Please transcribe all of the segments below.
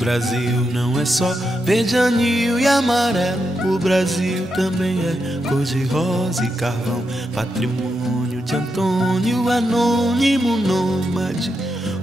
Brasil não é só verde, anil e amarelo. O Brasil também é cor de rosa e carvão. Patrimônio de Antônio, anônimo nômade.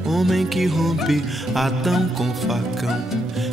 Homem que rompe Adão com facão.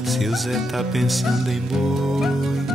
Seu Zé tá pensando em boi.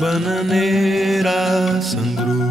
Bananeira sangrou.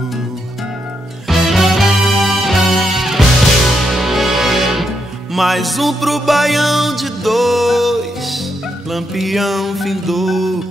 Mais um pro baião de dois, lampião findou.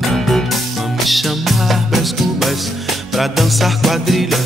Vamos chamar pras cubas pra dançar quadrilha,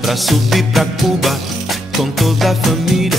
pra subir pra Cuba com toda a família.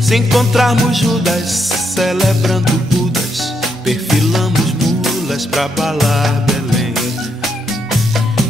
Se encontrarmos Judas celebrando Budas, perfilamos mulas pra balar Belém.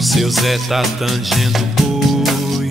Seu Zé tá tangendo boi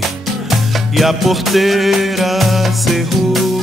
e a porteira cerrou.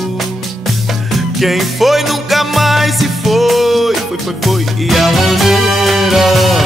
Quem foi nunca mais se foi, foi, foi, foi. E a bandeira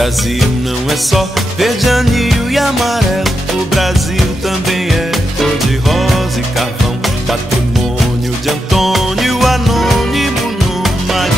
Brasil não é só verde, anil e amarelo. O Brasil também é cor de rosa e carvão. Patrimônio de Antônio, anônimo nômade.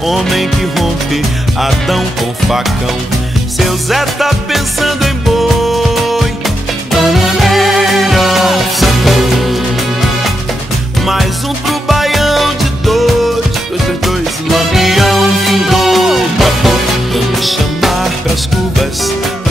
Homem que rompe Adão com facão. Seu Zé tá pensando em boi.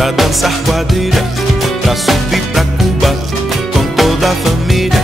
Pra dançar quadrilha, pra subir pra Cuba com toda a família.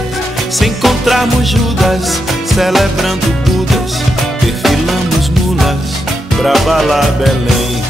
Se encontrarmos Judas celebrando Budas, perfilamos mulas pra balar Belém.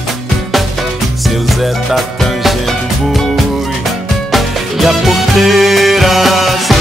Seu Zé tá tangendo boi e a porteira